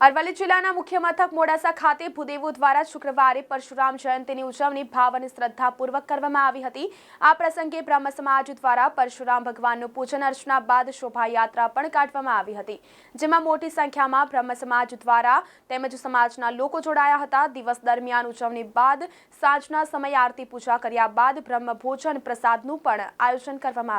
અરવલ્લી જિલ્લાના મુખ્ય મથક મોડાસા ખાતે ભૂદેવો દ્વારા શુક્રવારે પરશુરામ જયંતિની ઉજવણી ભાવ અને શ્રદ્ધાપૂર્વક કરવામાં આવી હતી. આ પ્રસંગે બ્રહ્મ સમાજ દ્વારા પરશુરામ ભગવાનનું પૂજન અર્ચના બાદ શોભાયાત્રા પણ કાઢવામાં આવી હતી. જેમાં મોટી સંખ્યામાં બ્રહ્મ સમાજ દ્વારા તેમજ સમાજના લોકો જોડાયા હતા. દિવસ દરમિયાન ઉજવણી બાદ સાંજના સમયે આરતી પૂજા કર્યા બાદ બ્રહ્મ ભોજન પ્રસાદનું પણ આયોજન કરવામાં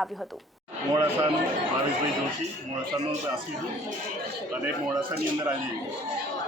આવ્યું હતું. મોડાસાનું ભાવેશભાઈ જોશી, મોડાસાનો ત્રાસી છું અને મોડાસાની અંદર આજે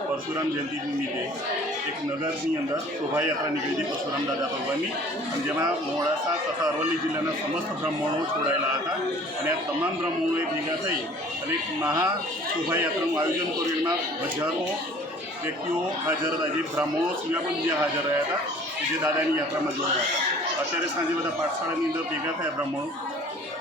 પરશુરામ જયંતિ નિમિત્તે એક નગરની અંદર શોભાયાત્રા નીકળી હતી પરશુરામ દાદા ભગવાનની. અને જેમાં મોડાસા તથા અરવલ્લી જિલ્લાના સમસ્ત બ્રાહ્મણો જોડાયેલા હતા. અને આ તમામ બ્રાહ્મણોએ ભેગા થઈ અને એક મહા શોભાયાત્રાનું આયોજન કર્યું. એમાં હજારો વ્યક્તિઓ હાજર હતા. જે બ્રાહ્મણો સિવાય પણ બીજા હાજર રહ્યા હતા. કે જે દાદાની યાત્રામાં જોડાયા હતા. અત્યારે સાંજે બધા પાઠશાળાની અંદર ભેગા થયા બ્રાહ્મણો.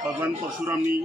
ભગવાન પરશુરામની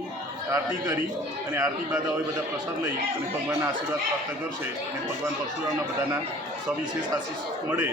આરતી કરી અને આરતી બાદ હવે બધા પ્રસાદ લઈ અને ભગવાનના આશીર્વાદ પ્રાપ્ત કરશે અને ભગવાન પરશુરામના બધાના સવિશેષ આશીષ મળે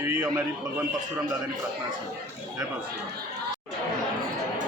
એવી અમારી ભગવાન પરશુરામ દાદાની પ્રાર્થના છે. જય પરશુરામ.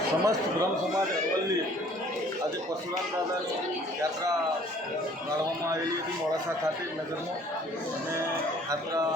સમસ્ત બ્રહ્મ સમાજ અરવલ્લી આજે પરશુરામ દાદાની યાત્રા કાઢવામાં આવેલી હતી મોડાસા ખાતે નગરમાં. અને યાત્રા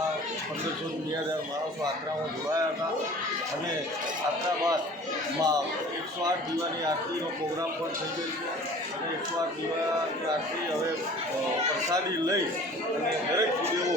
પંદરસો બે હજાર માણસો યાત્રામાં જોડાયા હતા. અને બાદમાં એકસો આઠ દીવાની આરતીનો પ્રોગ્રામ પણ થઈ ગયો છે. અને એકસો આઠ દીવાની આરતી હવે પ્રસાદી લઈ અને દરેક સુદેવો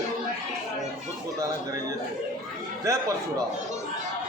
પોતપોતાના ઘરે જશે. જય પરશુરામ.